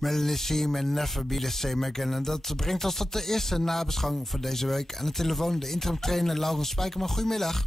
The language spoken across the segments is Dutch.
Melanie en Never Be the Same Again. En dat brengt ons tot de eerste nabeschouwing van deze week. Aan de telefoon de interim trainer Laurens Spijkerman. Goedemiddag.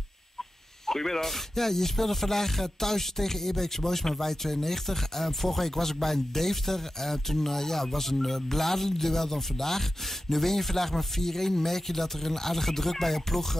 Goedemiddag. Ja, je speelde vandaag uh, thuis tegen Eerbeekse Boys met wij 92. Uh, vorige week was ik bij een Deventer. Uh, toen ja, was een bladende duel dan vandaag. Nu win je vandaag met 4-1. Merk je dat er een aardige druk bij je ploeg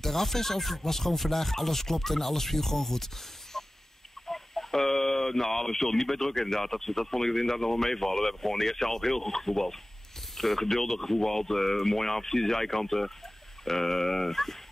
eraf is? Of was gewoon vandaag alles klopt en alles viel gewoon goed? Nou, we zullen niet bij druk inderdaad. Dat, dat vond ik inderdaad nog wel meevallen. We hebben gewoon de eerste helft heel goed gevoetbald. geduldig gevoetbald, mooi aan de zijkanten.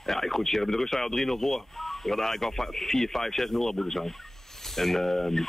ja, goed, je de rust al 3-0 voor. We hadden eigenlijk al 4, 5, 6-0 moeten zijn. En uh,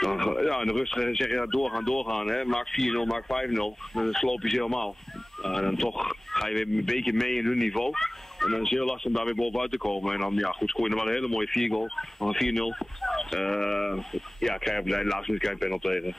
dan, ja, in de rust zeg je ja, doorgaan, doorgaan. Hè. Maak 4-0, maak 5-0. Dan sloop je ze helemaal. Uh, en dan toch ga je weer een beetje mee in hun niveau. En dan is het heel lastig om daar weer bovenuit te komen. En dan, ja, goed, scoor je nog wel een hele mooie 4 goal. Van 4-0. Uh, ja, krijg je de laatste minuut panel tegen.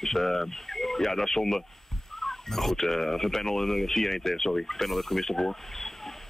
Dus uh, ja, dat is zonde. Maar goed, uh, een panel 4-1 tegen, sorry. Panel heeft gemist ervoor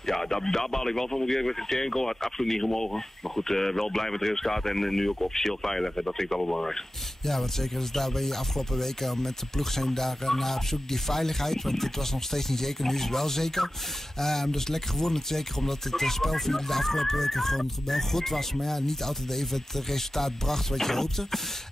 ja, daar, daar baal ik wel van. Moet ik met Ternko had absoluut niet gemogen. Maar goed, uh, wel blij met het resultaat en uh, nu ook officieel veilig. Dat vind ik wel belangrijk. Ja, want zeker dus daar ben je afgelopen weken met de ploeg zijn daar uh, naar op zoek die veiligheid. Want dit was nog steeds niet zeker, nu is het wel zeker. Ehm, dus lekker gewonnen, zeker omdat het spel voor jullie de afgelopen weken gewoon wel goed was. Maar ja, niet altijd even het resultaat bracht wat je hoopte.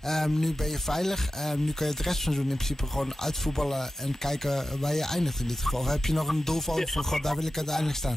Um, nu ben je veilig. Um, nu kun je het rest van het doen in principe gewoon uitvoetballen en kijken waar je eindigt in dit geval. Of heb je nog een doel voor van, god, daar wil ik uiteindelijk staan?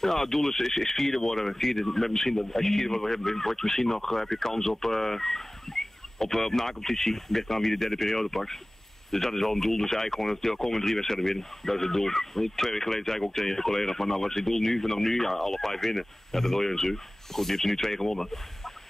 Nou, het doel is, is, is vierde worden. Vierde, met misschien als je vierde wordt, word je misschien nog, heb je kans op, uh, op, op na-competitie. Ligt aan wie de derde periode pakt. Dus dat is wel een doel. Dus eigenlijk gewoon de komende drie wedstrijden winnen. Dat is het doel. Twee weken geleden zei ik ook tegen je collega van nou wat is het doel nu? Vanaf nu, ja, alle vijf winnen. Ja, dat wil je natuurlijk. Goed, die hebben ze nu twee gewonnen.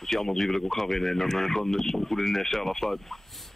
Die anderen wil ik ook gaan winnen. En dan uh, gewoon dus goed in de cel afsluiten.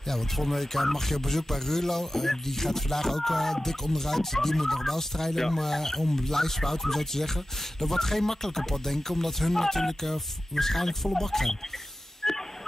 Ja, want volgende week uh, mag je op bezoek bij Rulo. Uh, die gaat vandaag ook uh, dik onderuit. Die moet nog wel strijden ja. om, om lijfspout, om zo te zeggen. Dat wordt geen makkelijke pot, denk ik. Omdat hun natuurlijk waarschijnlijk volle bak gaan.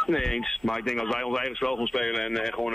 Nee, eens. Maar ik denk als wij ons eigen spel gaan spelen en, en gewoon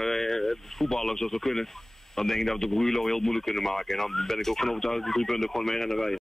voetballen zoals we kunnen. Dan denk ik dat we het op Rulo heel moeilijk kunnen maken. En dan ben ik ook van overtuigd dat die drie punten gewoon mee naar de wij.